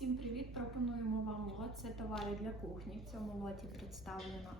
Всім привіт! Пропонуємо вам лот. Це товари для кухні. В цьому лоті представлено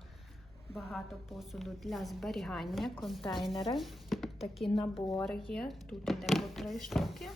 багато посуду для зберігання, контейнери. Такі набори є. Тут іде по три штуки.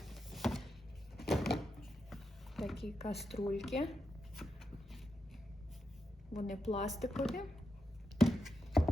Такі каструльки. Вони пластикові.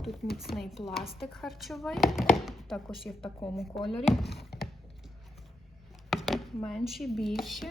Тут міцний пластик харчовий. Також є в такому кольорі. Менші, більші.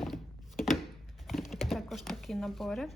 Також такі набори.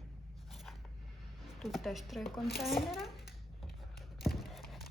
Тут теж три контейнери.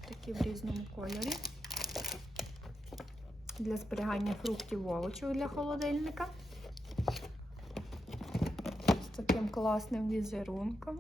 Такі в різному кольорі. Для зберігання фруктів овочів для холодильника. З таким класним візерунком.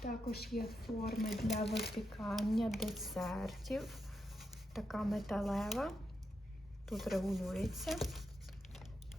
Також є форми для випікання десертів. Така металева. Тут регулюється.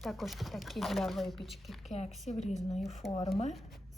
Також такі для випічки кексів різної форми.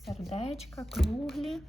Сердечка, круглі,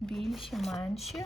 більші, менші.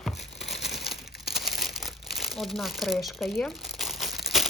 Одна кришка є.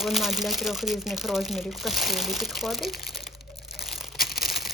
Вона для трьох різних розмірів каструлі підходить.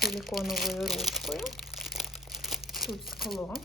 Силіконовою ручкою. Тут скло.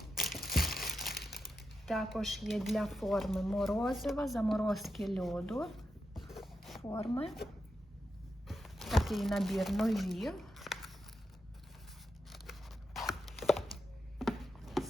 Також є для форми морозива, заморозки льоду форми. Такий набір ножів.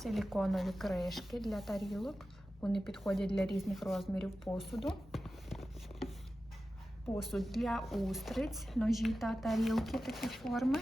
Силіконові кришки для тарілок. Вони підходять для різних розмірів посуду. Посуд для устриць, ножі та тарілки такі форми.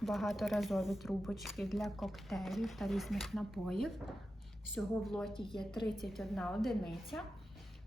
Багаторазові трубочки для коктейлів та різних напоїв. Всього в лоті є 31 одиниця.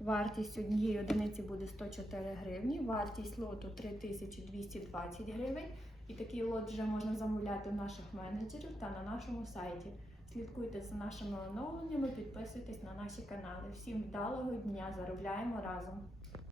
Вартість однієї одиниці буде 104 гривні, вартість лоту 3220 гривень. І такий лот вже можна замовляти у наших менеджерів та на нашому сайті. Слідкуйте за нашими оновленнями, підписуйтесь на наші канали. Всім вдалого дня! Заробляємо разом!